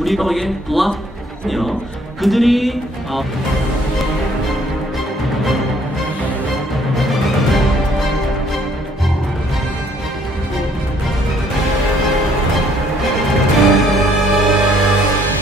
우리로의 블락이요. 그들이 어,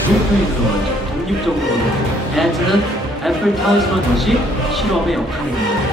독립적으로 독립적으로 애들은 애플 타워스만 것이 실험의 역할입니다.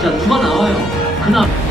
자, 누가 나와요? 그날.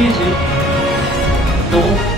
イメージどう